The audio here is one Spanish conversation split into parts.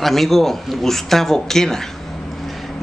amigo Gustavo Quena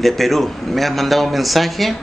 de Perú. Me has mandado un mensaje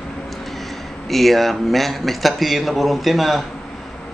y uh, me, me estás pidiendo por un tema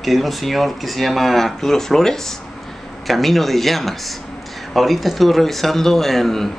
que de un señor que se llama Arturo Flores, Camino de Llamas. Ahorita estuve revisando en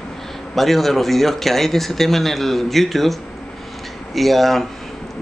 varios de los videos que hay de ese tema en el YouTube y uh,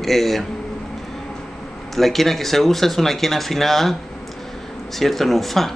eh, la quena que se usa es una quena afinada, ¿cierto? En un Fa.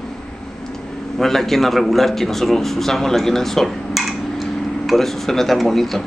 No es la quena regular que nosotros usamos, la quena en Sol. Por eso suena tan bonito.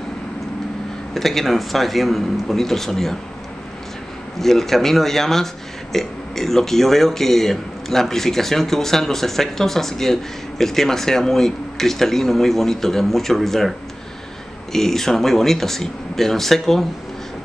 Esta quena en Fa es bien bonito el sonido. Y el camino de llamas, eh, eh, lo que yo veo que la amplificación que usan los efectos hace que el tema sea muy cristalino, muy bonito, que mucho reverb. Y, suena muy bonito así. Pero en seco,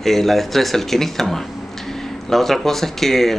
eh, la destreza el quenista más. La otra cosa es que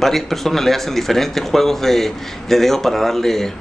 varias personas le hacen diferentes juegos de, de dedo para darle,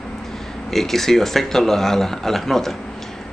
eh, qué sé yo, efecto a, la, a, la, a las notas.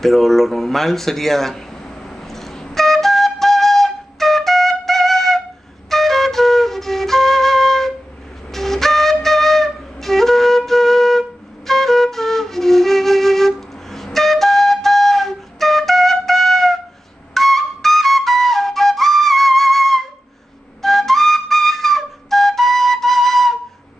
Pero lo normal sería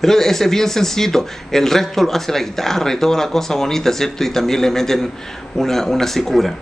Pero ese es bien sencillito. El resto lo hace la guitarra y toda la cosa bonita, ¿cierto? Y también le meten una, una sicura.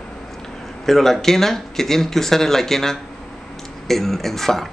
Pero la quena que tienes que usar es la quena en, en Fa.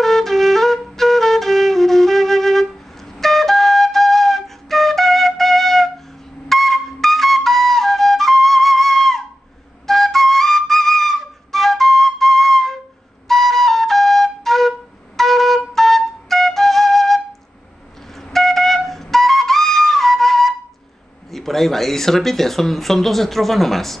Por ahí va, y se repite, son, son dos estrofas nomás,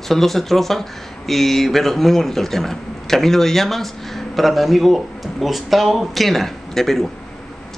son dos estrofas, y, pero es muy bonito el tema. Camino de Llamas para mi amigo Gustavo Quena, de Perú.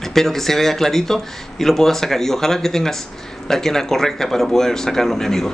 Espero que se vea clarito y lo puedas sacar, y ojalá que tengas la quena correcta para poder sacarlo, mi amigo.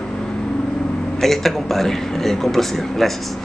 Ahí está, compadre, eh, complacido, gracias.